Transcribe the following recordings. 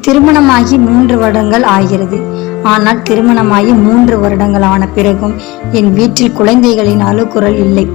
திருமணமாகி மூன்று வருடங்கள் ஆகிறது. ஆனால் திருமணமாகி மூன்று வருடங்கள் ஆன பிறகும் என் வீட்டில் குழந்தைகளின் அழுகுரல் இல்லை.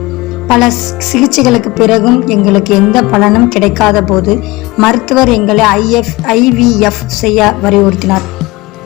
பல சிகிச்சைகளுக்கு பிறகும் எங்களுக்கு எந்த பலனும் கிடைக்காத போது மருத்துவர் எங்களை ஐஎஃப் ஐவிஎஃப் செய்ய வலியுறுத்தினார்.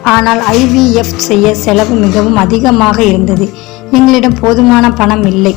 ஆனால் ஐவிஎஃப் செய்ய செலவு மிகவும் அதிகமாக இருந்தது. எங்களிடம் போதுமான பணம் இல்லை.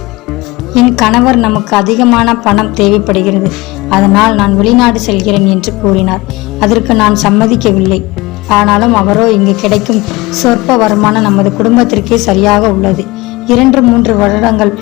என் கணவர் நமக்கு அதிகமான பணம் தேவைப்படுகிறது. அதனால் நான் வெளிநாடு செல்கிறேன் என்று கூறினார். அதற்கு நான் சம்மதிக்கவில்லை. ஆனாலும் அவரோ இங்கு கிடைக்கும் சொற்ப வருமானம் நமது குடும்பத்திற்கே சரியாக உள்ளது. இரண்டு மூன்று வருடங்கள்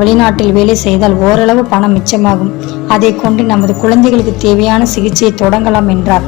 வெளிநாட்டில் வேலை செய்தால் ஓரளவு பணம் மிச்சமாகும். அதை கொண்டு நமது குழந்தைகளுக்கு தேவையான சிகிச்சையை தொடங்கலாம் என்றார்.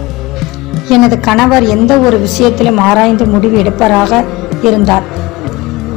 எனது கணவர் எந்த ஒரு விஷயத்திலும் ஆராய்ந்து முடிவு எடுப்பதாக இருந்தார்.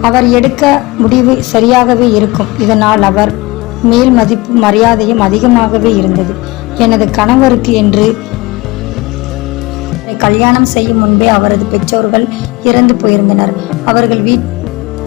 அவர் எடுக்க முடிவு சரியாகவே இருக்கும். இதனால் அவர் மேல் மதிப்பு மரியாதையும் அதிகமாகவே இருந்தது. எனது கணவருக்கு என்று கல்யாணம் செய்யும் முன்பே அவரது பெற்றோர்கள் இறந்து போயிருந்தனர். அவர்கள் வீட்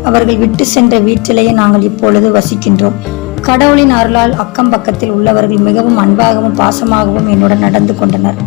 அவர்கள் விட்டு சென்ற வீட்டிலேயே நாங்கள் இப்பொழுது வசிக்கின்றோம். கடவுளின் அருளால் அக்கம் பக்கத்தில் உள்ளவர்கள் மிகவும் அன்பாகவும் பாசமாகவும் என்னுடன் நடந்து கொண்டனர்.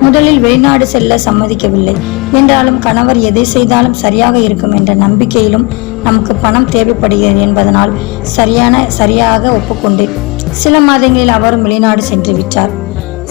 முதலில் வெளிநாடு செல்ல சம்மதிக்கவில்லை. என்றாலும் கணவர் எதை செய்தாலும் சரியாக இருக்கும் என்ற நம்பிக்கையிலும் நமக்கு பணம் தேவைப்படுகிறது என்பதனால் சரியான சரியாக ஒப்புக்கொண்டேன் சில மாதங்களில் அவரும் வெளிநாடு சென்று விட்டார்.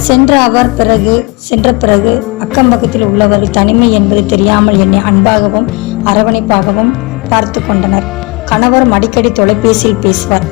சென்ற அவர் பிறகு சென்ற பிறகு அக்கம் பக்கத்தில் உள்ளவர்கள் தனிமை என்பது தெரியாமல் என்னை அன்பாகவும் அரவணைப்பாகவும் பார்த்து கொண்டனர். கணவரும் அடிக்கடி தொலைபேசியில் பேசுவார்.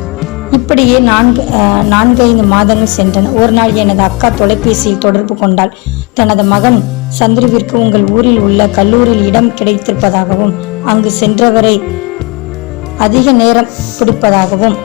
இப்படியே நான்கு நான்கைந்து மாதங்கள் சென்றன. ஒரு நாள் எனது அக்கா தொலைபேசியில் தொடர்பு கொண்டால் தனது மகன் சந்துருவிற்கு உங்கள் ஊரில் உள்ள கல்லூரியில் இடம் கிடைத்திருப்பதாகவும் அங்கு சென்றவரை அதிக நேரம் பிடிப்பதாகவும்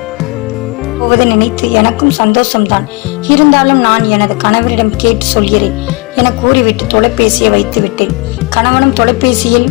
போவதை நினைத்து எனக்கும் சந்தோஷம்தான். இருந்தாலும் நான் எனது கணவரிடம் கேட்டு சொல்கிறேன். என கூறிவிட்டு தொலைபேசியை வைத்து விட்டேன் கணவனும் தொலைபேசியில்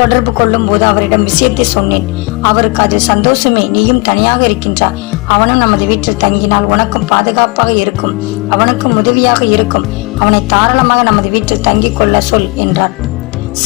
தொடர்பு கொள்ளும் போது அவரிடம் விஷயத்தை சொன்னேன். அவருக்கு அது சந்தோஷமே நீயும் தனியாக இருக்கின்றாய். அவனும் நமது வீட்டில் தங்கினால் உனக்கும் பாதுகாப்பாக இருக்கும். அவனுக்கும் உதவியாக இருக்கும். அவனை தாராளமாக நமது வீட்டில் தங்கிக் கொள்ள சொல் என்றார்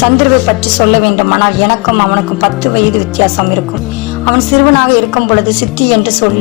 சந்துருவை பற்றி சொல்ல வேண்டுமானால் எனக்கும் அவனுக்கும் பத்து வயது வித்தியாசம் இருக்கும். அவன் சிறுவனாக இருக்கும் பொழுது சித்தி என்று சொல்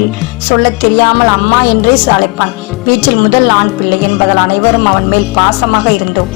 சொல்லத் தெரியாமல் அம்மா என்றே அழைப்பான். வீட்டில் முதல் ஆண் பிள்ளை என்பதால் அனைவரும் அவன் மேல் பாசமாக இருந்தோம்.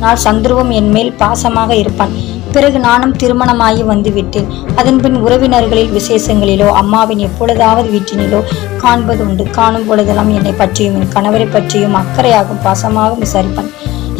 நான் சந்துருவும் என் மேல் பாசமாக இருப்பான். பிறகு நானும் திருமணமாகி வந்து விட்டேன் அதன்பின் உறவினர்களில் விசேஷங்களிலோ அம்மாவின் எப்பொழுதாவது வீட்டினிலோ காண்பது உண்டு. காணும் பொழுதெல்லாம் என்னை பற்றியும் என் கணவரை பற்றியும் அக்கறையாகவும் பாசமாகவும் விசாரிப்பான்.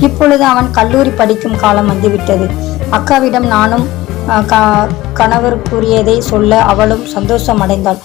இப்பொழுது அவன் கல்லூரி படிக்கும் காலம் வந்துவிட்டது. அக்காவிடம் நானும் அஹ், கணவர் கூறியதை சொல்ல அவளும் சந்தோஷம் அடைந்தாள்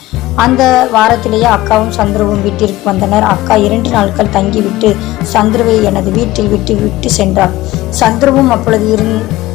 அந்த வாரத்திலேயே அக்காவும் சந்துருவும் வீட்டிற்கு வந்தனர். அக்கா இரண்டு நாட்கள் தங்கிவிட்டு சந்துருவை எனது வீட்டில் விட்டு விட்டு சென்றார் சந்துருவும் அப்பொழுது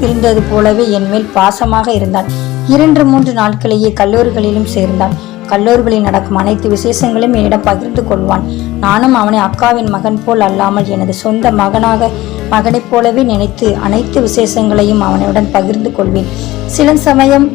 இருந்தது போலவே என் மேல் பாசமாக இருந்தான் இரண்டு மூன்று நாட்களையே கல்லூரிகளிலும் சேர்ந்தான் கல்லூரிகளில் நடக்கும் அனைத்து விசேஷங்களையும் என்னிடம் பகிர்ந்து கொள்வான். நானும் அவனை அக்காவின் மகன் போல் அல்லாமல் எனது சொந்த மகனாக மகனைப் போலவே நினைத்து அனைத்து விசேஷங்களையும் அவனுடன் பகிர்ந்து கொள்வேன். சில சமயம்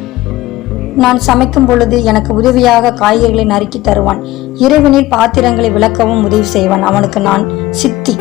நான் சமைக்கும் பொழுது எனக்கு உதவியாக காய்கறிகளை நறுக்கி தருவான். இரவினில் பாத்திரங்களை விளக்கவும் உதவி செய்வான். அவனுக்கு நான் சித்தி.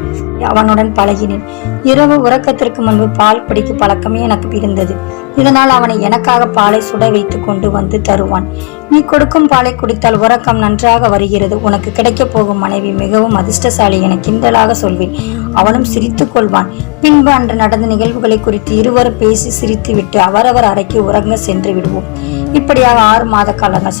அவனுடன் பழகினேன். இரவு உறக்கத்திற்கு முன்பு பால் பிடிக்கும் பழக்கமே எனக்கு இருந்தது இதனால் அவனை எனக்காக பாலை சுட வைத்து கொண்டு வந்து தருவான். நீ கொடுக்கும் பாலை குடித்தால் உறக்கம் நன்றாக வருகிறது. உனக்கு கிடைக்கப் போகும் மனைவி மிகவும் அதிர்ஷ்டசாலி என கிண்டலாக சொல்வேன். அவனும் சிரித்துக் கொள்வான். பின்பு அன்று நடந்த நிகழ்வுகளை குறித்து இருவரும் பேசி சிரித்துவிட்டு அவரவர் அறைக்கு உறங்க சென்று விடுவோம். இப்படியாக ஆறு மாத காலங்கள்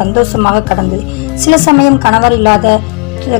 சந்தோஷமாக கடந்தது. சில சமயம் கணவர் இல்லாத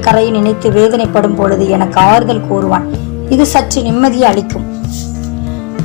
கரையை நினைத்து வேதனைப்படும் பொழுது எனக்கு ஆறுதல் கூறுவான். இது சற்று நிம்மதியை அளிக்கும்.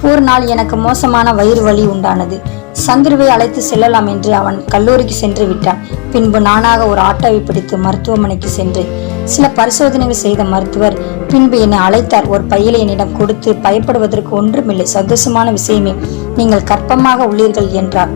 ஒரு நாள் எனக்கு மோசமான வயிறு வலி உண்டானது. சந்துருவை அழைத்து செல்லலாம் என்று அவன் கல்லூரிக்கு சென்று விட்டான். பின்பு நானாக ஒரு ஆட்டோவை பிடித்து மருத்துவமனைக்கு சென்று சில பரிசோதனைகள் செய்த மருத்துவர் பின்பு என்னை அழைத்தார். ஒரு பையில என்னிடம் கொடுத்து பயப்படுவதற்கு ஒன்றுமில்லை சந்தோஷமான விஷயமே நீங்கள் கற்பமாக உள்ளீர்கள் என்றார்.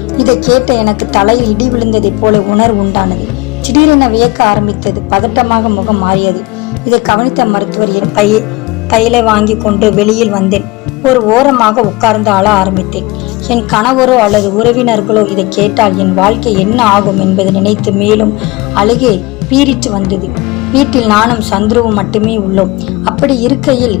இதை கேட்ட எனக்கு தலையில் இடி விழுந்ததைப் போல உணர்வு உண்டானது. திடீரென வியக்க ஆரம்பித்தது பதட்டமாக முகம் மாறியது. இதை கவனித்த மருத்துவர் என் பையை பையிலை வாங்கி கொண்டு வெளியில் வந்தேன். ஒரு ஓரமாக உட்கார்ந்து அழ ஆரம்பித்தேன். என் கணவரோ அல்லது உறவினர்களோ இதை கேட்டால் என் வாழ்க்கை என்ன ஆகும் என்பதை நினைத்து மேலும் அழுகே பீரிட்டு வந்தது. வீட்டில் நானும் சந்துருவும் மட்டுமே உள்ளோம். அப்படி இருக்கையில்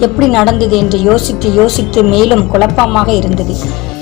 எப்படி நடந்தது என்று யோசித்து யோசித்து மேலும் குழப்பமாக இருந்தது.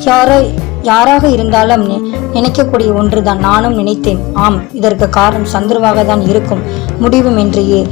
யாரோ யாராக இருந்தாலும் நி- நினைக்கக்கூடிய ஒன்றுதான் நானும் நினைத்தேன். ஆம் இதற்கு காரணம் சந்துருவாக தான் இருக்கும். முடிவும் என்று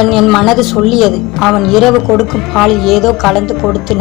என் என் மனது சொல்லியது. அவன் இரவு கொடுக்கும் பாலில் ஏதோ கலந்து கொடுத்து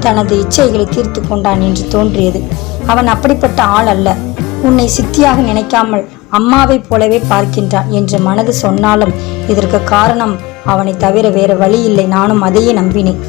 தனது இச்சைகளை தீர்த்து கொண்டான் என்று தோன்றியது. அவன் அப்படிப்பட்ட ஆள் அல்ல. உன்னை சித்தியாக நினைக்காமல் அம்மாவைப் போலவே பார்க்கின்றான் என்று மனது சொன்னாலும் இதற்கு காரணம் அவனை தவிர வேறு வழி இல்லை. நானும் அதையே நம்பினேன்.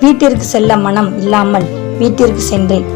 வீட்டிற்கு செல்ல மனம் இல்லாமல் வீட்டிற்கு சென்றேன்.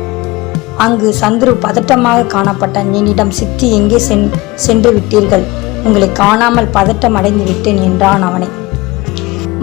அங்கு சந்துரு பதட்டமாக காணப்பட்டான். என்னிடம் சித்தி எங்கே சென் சென்று விட்டீர்கள்? உங்களை காணாமல் பதட்டம் அடைந்து விட்டேன் என்றான் அவனை.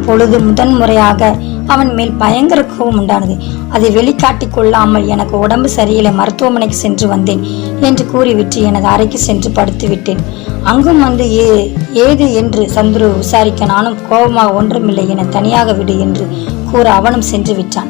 பொழுது முதன் முறையாக அவன் மேல் பயங்கர கோபம் உண்டானது. அதை வெளிக்காட்டிக் கொள்ளாமல் எனக்கு உடம்பு சரியில்லை மருத்துவமனைக்கு சென்று வந்தேன் என்று கூறிவிட்டு எனது அறைக்கு சென்று படுத்து விட்டேன். அங்கும் வந்து ஏ ஏது என்று சந்துரு விசாரிக்க நானும் கோபமாக ஒன்றுமில்லை என தனியாக விடு என்று கூற அவனும் சென்று விட்டான்.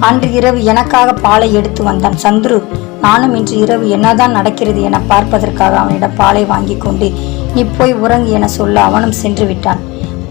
அன்று இரவு எனக்காக பாலை எடுத்து வந்தான் சந்துரு. நானும் இன்று இரவு என்னதான் நடக்கிறது என பார்ப்பதற்காக அவனிடம் பாலை வாங்கி கொண்டு நீ போய் உறங்கு என சொல்ல அவனும் சென்று விட்டான்.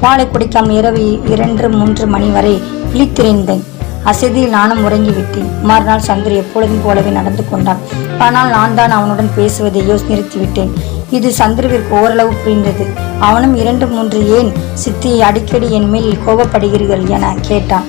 பாலை குடிக்காமல் இரவு இரண்டு மூன்று மணி வரை விழித்திருந்தேன். அசதியில் நானும் உறங்கிவிட்டேன் மறுநாள் சந்துரு எப்பொழுதும் போலவே நடந்து கொண்டான். ஆனால் நான் தான் அவனுடன் பேசுவதையோ நிறுத்திவிட்டேன் இது சந்துருவிற்கு ஓரளவு புரிந்தது. அவனும் இரண்டு மூன்று ஏன் சித்தி அடிக்கடி என் மேல் கோபப்படுகிறீர்கள்? என கேட்டான்.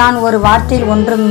நான் ஒரு வார்த்தையில் ஒன்றும்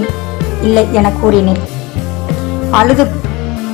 இல்லை என கூறினேன். அழுது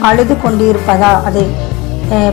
அழுது கொண்டிருப்பதா? அது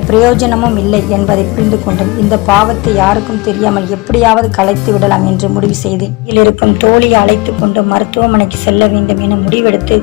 பிரயோஜனமும் இல்லை என்பதை புரிந்து கொண்டேன். இந்த பாவத்தை யாருக்கும் தெரியாமல் எப்படியாவது கலைத்து விடலாம் என்று முடிவு செய்தேன். இருக்கும் தோழியை அழைத்து கொண்டு மருத்துவமனைக்கு செல்ல வேண்டும் என முடிவெடுத்து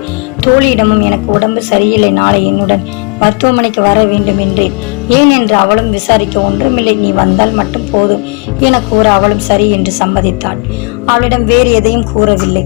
தோழியிடமும் எனக்கு உடம்பு சரியில்லை நாளை என்னுடன் மருத்துவமனைக்கு வர வேண்டும் என்றேன். ஏன் என்று அவளும் விசாரிக்க ஒன்றுமில்லை நீ வந்தால் மட்டும் போதும். என கூற அவளும் சரி என்று சம்மதித்தாள். அவளிடம் வேறு எதையும் கூறவில்லை.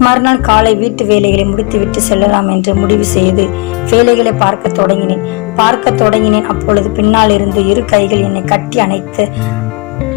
மறுநாள் காலை வீட்டு வேலைகளை முடித்துவிட்டு செல்லலாம் என்று முடிவு செய்து வேலைகளை பார்க்க தொடங்கினேன். பார்க்க தொடங்கினேன். அப்பொழுது பின்னால் இருந்து இரு கைகள் என்னை கட்டி அணைத்து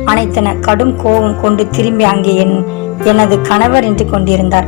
அணைத்தன. கடும் கோபம் கொண்டு திரும்பி அங்கே என் எனது கணவர் நின்று கொண்டிருந்தார்.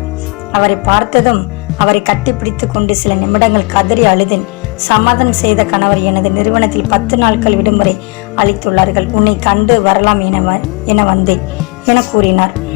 அவரை பார்த்ததும் அவரை கட்டிப்பிடித்து கொண்டு சில நிமிடங்கள் கதறி அழுதேன். சமாதானம் செய்த கணவர் எனது நிறுவனத்தில் பத்து நாட்கள் விடுமுறை அளித்துள்ளார்கள். உன்னை கண்டு வரலாம் என வ- என வந்தேன் என கூறினார்.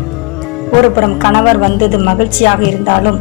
ஒருபுறம் கணவர் வந்தது மகிழ்ச்சியாக இருந்தாலும்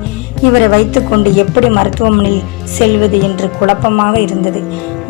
இவரை வைத்துக்கொண்டு எப்படி மருத்துவமனையில் செல்வது என்று குழப்பமாக இருந்தது.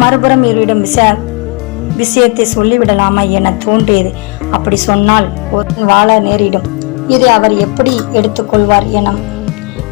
மறுபுறம் இவரிடம் விசா விஷயத்தை சொல்லிவிடலாமா என தோன்றியது. அப்படி சொன்னால் வாழ நேரிடும். இதை அவர் எப்படி எடுத்துக்கொள்வார் என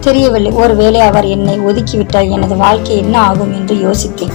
தெரியவில்லை. ஒருவேளை அவர் என்னை ஒதுக்கிவிட்டால் எனது வாழ்க்கை என்ன ஆகும் என்று யோசித்தேன்.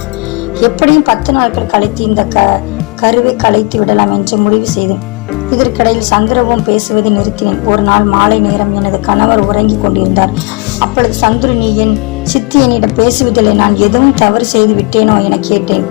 எப்படியும் பத்து நாட்கள் கழித்து இந்த க கருவை கலைத்து விடலாம் என்று முடிவு செய்தேன். இதற்கிடையில் சந்திரவும் பேசுவதை நிறுத்தினேன். ஒரு நாள் மாலை நேரம் எனது கணவர் உறங்கிக் கொண்டிருந்தார். அப்பொழுது சந்துரு நீ என் சித்தி என்னிடம் பேசுவதில்லை. நான் எதுவும் தவறு செய்து விட்டேனோ? என கேட்டேன்.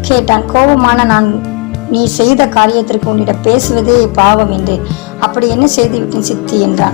கேட்டான். கோபமான நான் நீ செய்த காரியத்திற்கு உன்னிடம் பேசுவதே பாவம் என்றேன் அப்படி என்ன செய்து விட்டேன் சித்தி? என்றான்.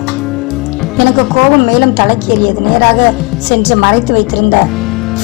எனக்கு கோபம் மேலும் தலைக்கேறியது நேராக சென்று மறைத்து வைத்திருந்த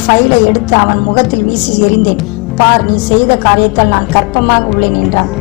ஃபைலை எடுத்து அவன் முகத்தில் வீசி எறிந்தேன். பார் நீ செய்த காரியத்தால் நான் கற்பமாக உள்ளேன் என்றான்.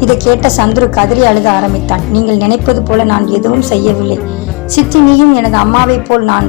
இதை கேட்ட சந்துரு கதறி அழுத ஆரம்பித்தான். நீங்கள் நினைப்பது போல நான் எதுவும் செய்யவில்லை. சித்தி நீயும் எனது அம்மாவைப் போல் நான்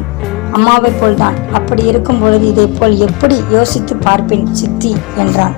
அம்மாவைப் போல் தான். அப்படி இருக்கும் பொழுது இதை போல் எப்படி யோசித்து பார்ப்பேன்? சித்தி என்றான்.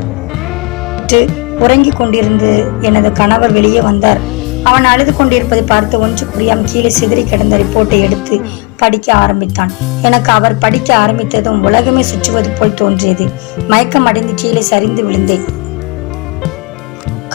உறங்கி உறங்கிக் கொண்டிருந்து எனது கணவர் வெளியே வந்தார். அவன் அழுது கொண்டிருப்பதை பார்த்து ஒன்று புரியாம கீழே சிதறி கிடந்த ரிப்போர்ட்டை எடுத்து படிக்க ஆரம்பித்தான். எனக்கு அவர் படிக்க ஆரம்பித்ததும் உலகமே சுற்றுவது போல் தோன்றியது. மயக்கம் அடைந்து கீழே சரிந்து விழுந்தேன்.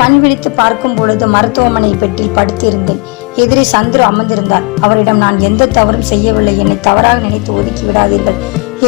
கண் விழித்து பார்க்கும் பொழுது மருத்துவமனை பெட்டில் படுத்திருந்தேன். எதிரே சந்துரு அமர்ந்திருந்தார். அவரிடம் நான் எந்த தவறும் செய்யவில்லை. என்னை தவறாக நினைத்து ஒதுக்கி விடாதீர்கள்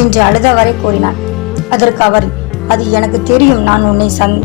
என்று அழுதவரை கூறினார். அதற்கு அவர் அது எனக்கு தெரியும். நான் உன்னை சந்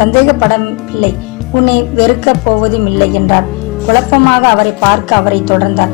சந்தேகப்படவில்லை. உன்னை வெறுக்கப் போவதும் இல்லை என்றார். குழப்பமாக அவரை பார்க்க அவரை தொடர்ந்தார்.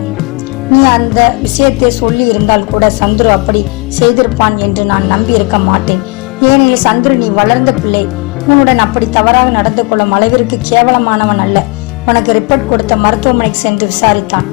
நீ அந்த விஷயத்தை சொல்லி இருந்தால் கூட சந்துரு அப்படி செய்திருப்பான் என்று நான் நம்பியிருக்க மாட்டேன். ஏனெனில் சந்துரு நீ வளர்ந்த பிள்ளை. உன்னுடன் அப்படி தவறாக நடந்து கொள்ளும் அளவிற்கு கேவலமானவன் அல்ல. உனக்கு ரிப்போர்ட் கொடுத்த மருத்துவமனைக்கு சென்று விசாரித்தான்.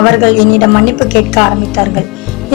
அவர்கள் என்னிடம் மன்னிப்பு கேட்க ஆரம்பித்தார்கள்.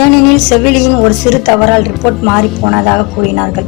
ஏனெனில் செவிலியின் ஒரு சிறு தவறால் ரிப்போர்ட் மாறி போனதாக கூறினார்கள்.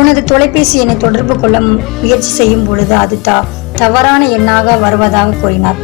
உனது தொலைபேசி என்னை தொடர்பு கொள்ள முயற்சி செய்யும் பொழுது அது த தவறான எண்ணாக வருவதாக கூறினார்.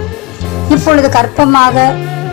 இப்பொழுது கற்பமாக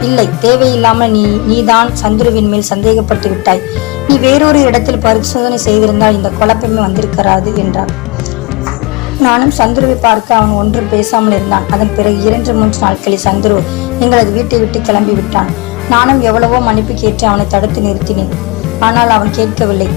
இல்லை தேவையில்லாமல் நீ நீதான் சந்துருவின் மேல் சந்தேகப்பட்டு விட்டாய். நீ வேறொரு இடத்தில் பரிசோதனை செய்திருந்தால் இந்த குழப்பமே வந்திருக்கிறாது என்றார். நானும் சந்துருவை பார்க்க அவன் ஒன்றும் பேசாமல் இருந்தான். அதன் பிறகு இரண்டு மூன்று நாட்களில் சந்துரு எங்களது வீட்டை விட்டு கிளம்பி விட்டான். நானும் எவ்வளவோ மன்னிப்பு கேட்டு அவனை தடுத்து நிறுத்தினேன். ஆனால் அவன் கேட்கவில்லை.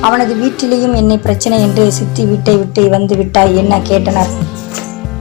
அவனது வீட்டிலேயும் என்னை பிரச்சனை என்று சித்தி வீட்டை விட்டு வந்து விட்டாய் என்ன கேட்டனர்.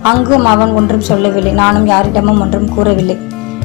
அங்கும் அவன் ஒன்றும் சொல்லவில்லை. நானும் யாரிடமும் ஒன்றும் கூறவில்லை.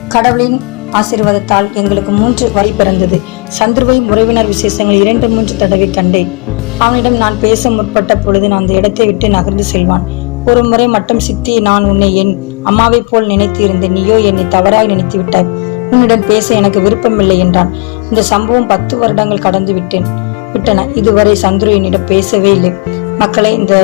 கடவுளின் ஆசீர்வாதத்தால் எங்களுக்கு மூன்று வரி பிறந்தது. சந்துருவை உறவினர் விசேஷங்கள் இரண்டு மூன்று தடவை கண்டேன். அவனிடம் நான் பேச முற்பட்ட பொழுது நான் அந்த இடத்தை விட்டு நகர்ந்து செல்வான். ஒரு முறை மட்டும் சித்தி நான் உன்னை என் அம்மாவைப் போல் நினைத்து இருந்தேன். நீயோ என்னை தவறாய் நினைத்து விட்டாய். உன்னிடம் பேச எனக்கு விருப்பமில்லை என்றான். இந்த சம்பவம் பத்து வருடங்கள் கடந்து விட்டேன். விட்டன. இதுவரை சந்துரு என்னிடம் பேசவே இல்லை. மக்களை இந்த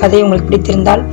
கதை உங்களுக்கு பிடித்திருந்தால்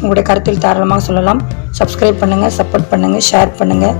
உங்களுடைய கருத்தில் தாராளமாக சொல்லலாம். சப்ஸ்கிரைப் பண்ணுங்கள் சப்போர்ட் பண்ணுங்கள் ஷேர் பண்ணுங்கள்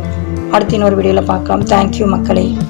அடுத்த இன்னொரு வீடியோவில் பார்க்கலாம். தேங்க்யூ மக்களே.